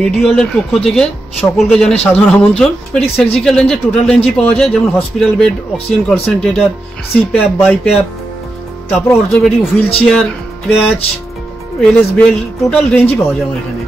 মেডিওয়ালের পক্ষ থেকে সকলকে জানে সাধারণ আমন্ত্রণ। পেডিক সার্জিক্যাল রেঞ্জে টোটাল রেঞ্জই পাওয়া যায়, যেমন hospital bed oxygen concentrator CPAP BiPAP তারপর orthopaedic wheel chair crutch LS belt total রেঞ্জই পাওয়া যায় আমার এখানে।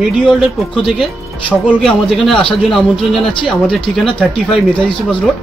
মেডিওয়ার্ল্ডের পক্ষ থেকে সকলকে আমাদের এখানে আসার জন্য আমন্ত্রণ জানাচ্ছি। আমাদের ঠিকানা thirty five Netaji Subhash road,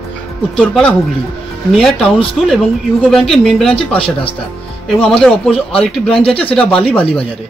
Uttarpara, Hooghly. Near town school এবং ইউকো ব্যাংকের মেন ব্রাঞ্চের পাশের রাস্তা। এবং আমাদের অপোজ আরেকটি ব্রাঞ্চ আছে, সেটা বালি বালি বাজারে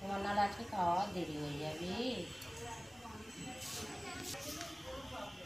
তোমার নাহলে আজকে খাওয়া দেরি হয়ে যাবে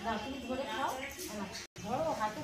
না তুমি ধরে খাও ধরো হাতে ধরো হাতে ধরে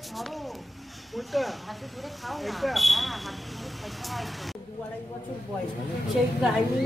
খাও না হ্যাঁ হাতে ধরে খেতে হয় তো। বছর বয়স। সেই ক্লাইম্বিং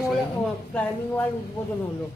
ক্লাইম্বিং ওয়াল উদ্বোধন হলো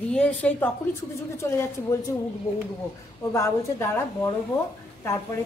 দিয়ে সেই তখনই ছুটে ছুটে চলে যাচ্ছে বলছে উঠবো উঠবো ওর বাবা বলছে দাঁড়া বড় হোক তারপরে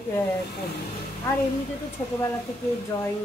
করবি আর এমনিতে তো ছোটোবেলা থেকে ড্রয়িং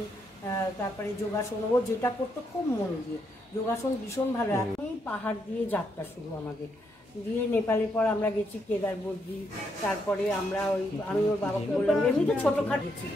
তারপরে যোগাসন ও যেটা করতো খুব মন দিয়ে যোগাসন ভীষণ ভালো এখনই পাহাড় দিয়ে যাত্রা শুরু আমাদের দিয়ে নেপালের পর আমরা গেছি কেদার বদ্রি তারপরে আমরা ওই আমি ওর বাবাকে বললাম এমনিতে ছোটোখাটো গেছি।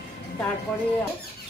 তারপরে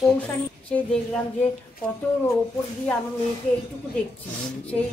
কৌশানি সেই দেখলাম যে কত ওপর দিয়ে আমার মেয়েকে এইটুকু দেখছি। সেই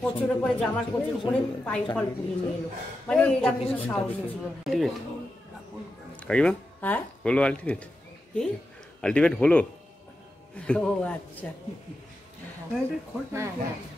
কোচের উপরে জামার কোচের উপরে পায়ে ফল পুড়িয়ে নিয়ে এলো। মানে কিন্তু সাহস ছিল। কাকিমা? হ্যাঁ? হলো আলটিমেট? কি? আলটিমেট হলো? ও আচ্ছা।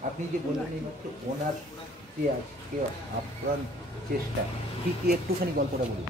আপনি যে বললেন ওনার যে আজকে আপ্রাণ চেষ্টা। কি কি একটুখানি গল্পটা বলুন?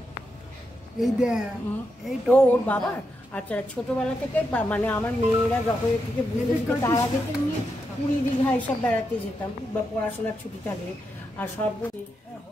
এই তো ওর বাবা? আচ্ছা ছোটবেলা থেকে মানে আমার মেয়েরা যখন থেকে বুঝতে শিখে তার আগে তো এমনি পুরী দীঘা এসব বেড়াতে যেতাম বা পড়াশোনার ছুটি থাকলে। আর সব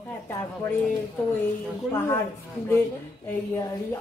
হ্যাঁ তারপরে তো এই পাহাড় স্কুলের এই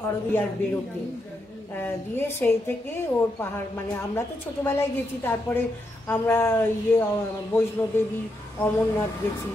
অরবিয়ার বেরোতে। দিয়ে সেই থেকে ওর পাহাড় মানে আমরা তো ছোটোবেলায় গেছি তারপরে আমরা ইয়ে বৈষ্ণোদেবী অমরনাথ গেছি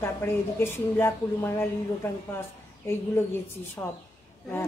তারপরে এদিকে সিমলা কুলুমানালি রোটাং পাস এইগুলো গেছি সব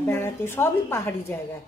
বেড়াতে সবই পাহাড়ি জায়গায়।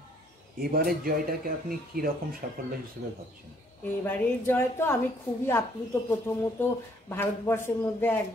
এবারের জয়টাকে আপনি কি রকম সাফল্য হিসেবে ভাবছেন? এবারের জয় তো আমি খুবই আপ্লুত প্রথমত ভারতবর্ষের মধ্যে এক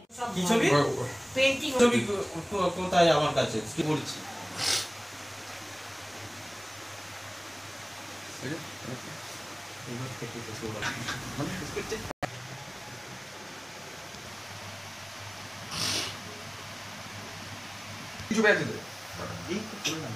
পেন্টিং কোথায় আমার কাছে? কি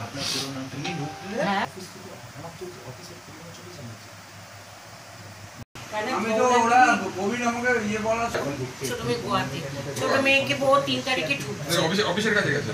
আপনার পুরো ঢুকলে আমি তো ওরা আমাকে ইয়ে ছোট মেয়ে গোয়াতে ছোট মেয়েকে তিন তারিখে ঢুকছে। অফিসের কাছে গেছে।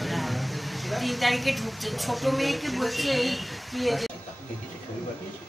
তিন তারিখে ঢুকছে। ছোট মেয়েকে বলছে এই কি এই কিছু ছবি পাঠিয়েছে?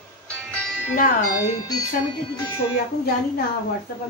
না এই পিকসামিতে কিছু ছবি এখন জানি না হোয়াটসঅ্যাপে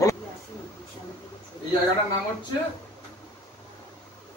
এই জায়গাটার নাম হচ্ছে?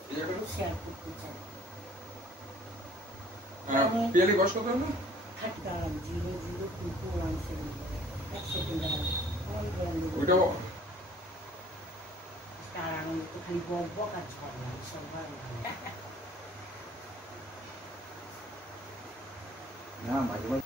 এই জায়গাটা? শেয়ার করতে চাই। পিয়ালি বয়স কত হলো ওইটা দাঁড়ান একটু খালি বক বক আর না সব ভালো না মাঝে মাঝে।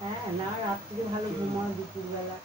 হ্যাঁ না রাত্রে ভালো ঘুমাও দুপুরবেলা।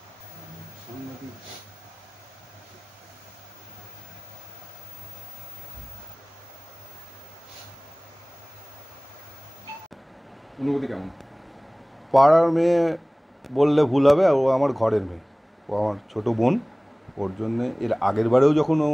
অনুভূতি কেমন? পাড়ার মেয়ে বললে ভুল হবে ও আমার ঘরের মেয়ে। ও আমার ছোট বোন। ওর জন্য এর আগের বারেও যখন ও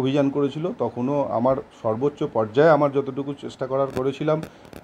অভিযান করেছিল, তখনও আমার সর্বোচ্চ পর্যায়ে আমার যতটুকু চেষ্টা করার করেছিলাম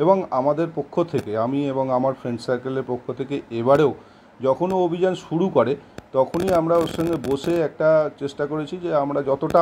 এবং আমাদের পক্ষ থেকে, আমি এবং আমার ফ্রেন্ড সার্কেলের পক্ষ থেকে এবারেও যখন ও অভিযান শুরু করে, তখনই আমরা ওর সঙ্গে বসে একটা চেষ্টা করেছি যে আমরা যতটা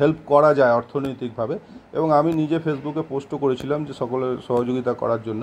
হেল্প করা যায় অর্থনৈতিকভাবে এবং আমি নিজে ফেসবুকে পোস্টও করেছিলাম যে সকলের সহযোগিতা করার জন্য।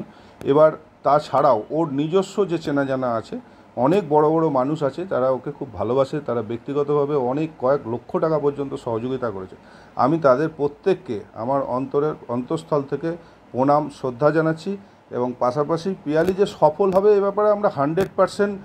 এবার তাছাড়াও ওর নিজস্ব যে চেনা জানা আছে অনেক বড় বড় মানুষ আছে, তারা ওকে খুব ভালোবাসে, তারা ব্যক্তিগতভাবে অনেক কয়েক লক্ষ টাকা পর্যন্ত সহযোগিতা করেছে। আমি তাদের প্রত্যেককে আমার অন্তরের অন্তঃস্থল থেকে প্রণাম, শ্রদ্ধা জানাচ্ছি এবং পাশাপাশি পিয়ালি যে সফল হবে এ ব্যাপারে আমরা হান্ড্রেড পারসেন্ট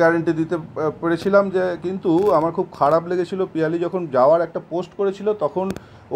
গ্যারেন্টি দিতে পেরেছিলাম যে কিন্তু আমার খুব খারাপ লেগেছিল পিয়ালি যখন যাওয়ার একটা পোস্ট করেছিল, তখন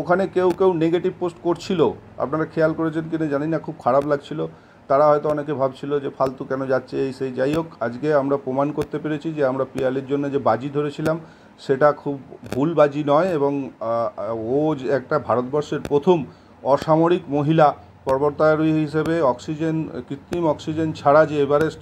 ওখানে কেউ কেউ নেগেটিভ পোস্ট করছিল। আপনারা খেয়াল করেছেন কিনা জানি না, খুব খারাপ লাগছিল। তারা হয়তো অনেকে ভাবছিল যে ফালতু কেন যাচ্ছে এই সেই, যাই হোক, আজকে আমরা প্রমাণ করতে পেরেছি যে আমরা পিয়ালের জন্য যে বাজি ধরেছিলাম, সেটা খুব ভুল বাজি নয় এবং ও যে একটা ভারতবর্ষের প্রথম অসামরিক মহিলা পর্বতারোহী হিসেবে অক্সিজেন, কৃত্রিম অক্সিজেন ছাড়া যে এভারেস্ট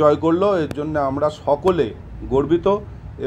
জয় করল, এর জন্য আমরা সকলে গর্বিত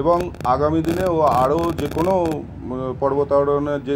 এবং আগামী দিনে ও আরও যে কোনো পর্বতারোহণের যে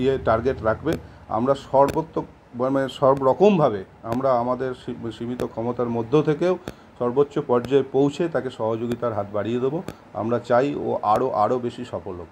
ইয়ে টার্গেট রাখবে, আমরা সর্বত্র মানে সব রকমভাবে আমরা আমাদের সীমিত ক্ষমতার মধ্য থেকেও সর্বোচ্চ পর্যায়ে পৌঁছে তাকে সহযোগিতার হাত বাড়িয়ে দেবো। আমরা চাই ও আরও আরও বেশি সফল হোক।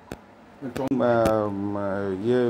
ইয়ে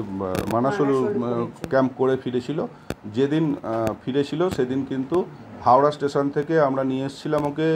মানাসুল ক্যাম্প করে ফিরেছিল। যেদিন ফিরেছিল সেদিন কিন্তু হাওড়া স্টেশন থেকে আমরা নিয়ে এসেছিলাম ওকে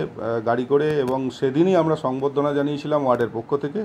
গাড়ি করে এবং সেদিনই আমরা সংবর্ধনা জানিয়েছিলাম ওয়ার্ডের পক্ষ থেকে।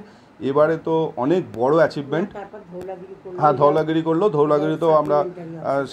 এবারে তো অনেক বড় অ্যাচিভমেন্ট তারপর ধৌলাগিরি করল। হ্যাঁ ধৌলাগিরি করল। ধৌলাগিরিতেও আমরা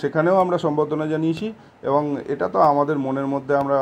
সেখানেও আমরা সম্বর্ধনা জানিয়েছি এবং এটা তো আমাদের মনের মধ্যে আমরা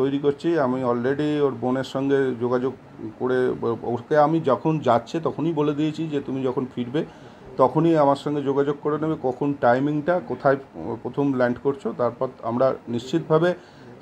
তৈরি করছি। আমি অলরেডি ওর বোনের সঙ্গে যোগাযোগ করে, ওকে আমি যখন যাচ্ছে তখনই বলে দিয়েছি যে তুমি যখন ফিরবে তখনই আমার সঙ্গে যোগাযোগ করে নেবে কখন টাইমিংটা কোথায়, প্রথম ল্যান্ড করছ, তারপর আমরা নিশ্চিতভাবে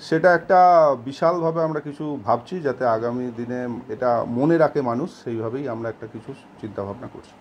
সেটা একটা বিশালভাবে আমরা কিছু ভাবছি যাতে আগামী দিনে এটা মনে রাখে মানুষ, সেইভাবেই আমরা একটা কিছু চিন্তা ভাবনা করছি।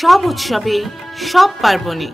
সব উৎসবে, সব পার্বণে,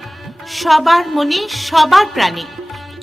সবার মনে সবার প্রাণে,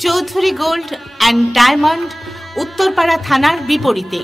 Chowdhury gold and diamond Uttarpara থানার বিপরীতে।